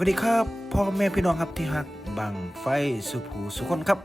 วัสดีครับพ่อแม่พี่น้องครับที่ฮักบังไฟสุภูสุคนครับ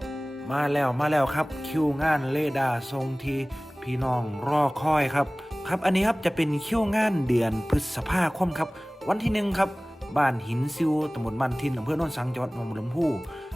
มาแล้วมาแล้วครับคิวงานเลดาทรงที่พี่น้องรอคอยครับ ครับอันนี้ครับจะเป็นคิวงานเดือนพฤษภาคมครับ วันที่หนึ่งครับบ้านหินซิวตำบลบ้านทินอำเภอโนนสังจังหวัดหนองบัวลำพู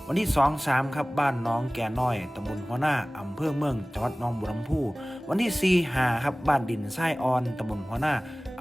วันที่สองสามครับบ้านน้องแก่น้อยตำบลหัวหน้าอำเภอเมืองจังหวัดหนองบัวลำพูวันที่สี่หาครับบ้านดินไส้ออนตำบลหัวหน้า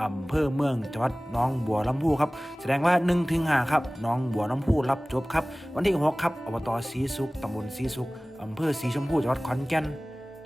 อำเภอเมืองจังหวัดน้องบัวลำพูครับแสดงว่า1ถึง5ครับน้องบัวลำพูรับจบครับ วันที่6ครับอบตศรีสุขตำบลศรีสุขอำเภอศรีชมพูจังหวัดขอนแก่น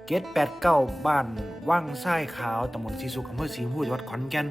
เกตแปดเก้าบ้านว่างไส้ขาวตำบลศรีสุขอำเภอศรีชมพูจังหวัดขอนแก่น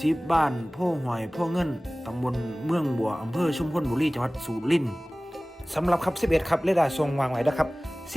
สิบบ้านโพหอยโพเงินตำบลเมืองบัวอำเภอชุมพลบุรีจังหวัดสุรินทร์ สำหรับครับ 11 ครับเลดาทรงวางไว้นะครับ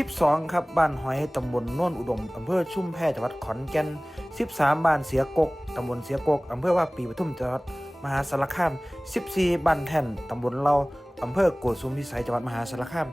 12 ครับบ้านหอยตำบลโน่นอุดมอำเภอชุ่มแพจังหวัดขอนแก่น 13 บ้านเสียกกตำบลเสียกกอำเภอว่าปีปทุมจังหวัดมหาสารคาม 14 บ้านแท่นตำบลเราอำเภอโกสุมพิสัยจังหวัดมหาสารคาม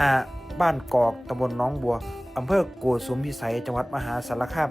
15 บ้านกอกตำบลน้องบัวอำเภอโกสุมพิสัยจังหวัดมหาสารคาม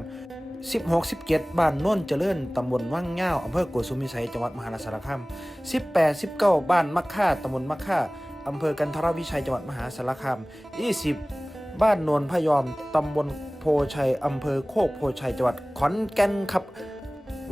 16 17 บ้านโน่นเจริญตำบลว่างเง่าอำเภอโกสุมพิสัยจังหวัดมหาสารคาม 18 19 บ้านมักค่าตำบลมักค่า อำเภอกันทรวิชัยจังหวัดมหาสารคาม 20 บ้านโนนพยอม ตำบลโพชัย อำเภอโคกโพชัยจังหวัดขอนแก่นครับ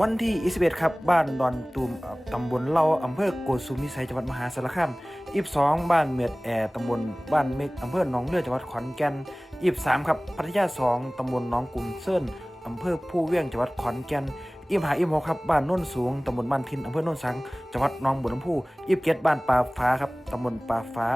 วันที่ 21 ครับ บ้านดอนตูมตำบลเล่าอำเภอโกสุมพิสัยจังหวัดมหาสารคาม 22 บ้านเมียดแอตำบลบ้านเมกอำเภอหนองเลือจังหวัดขอนแก่น 23 ครับพัทยา 2 ตำบลหนองกุ่มเซินอำเภอผู้เวียงจังหวัดขอนแก่น อิมหาอิมหกครับบ้านโน่นสูงตำบลบ้านพินอำเภอโน่นสังจังหวัดหนองบัวลำพูอีบเกตบ้านป่าฟ้าครับตำบลป่าฟ้า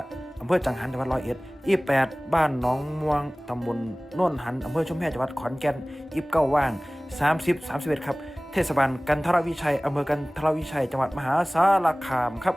อำเภอจังหันจังหวัดร้อยเอ็ดอีแปดบ้านหนองม่วงตำบลโน่นหันอำเภอชุมแพจังหวัดขอนแก่นอีบเก้าว่าง30 31ครับเทศบาลกันทรวิชัยอำเภอกันทรวิชัยจังหวัดมหาสารคามครับ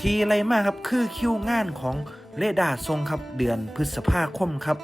ทีไรมากครับคือคิวงานของเลดาทรงครับเดือนพฤษภาคมครับ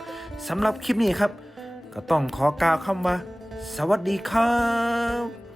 สำหรับคลิปนี้ครับ ก็ต้องขอกล่าวคำว่า สวัสดีครับ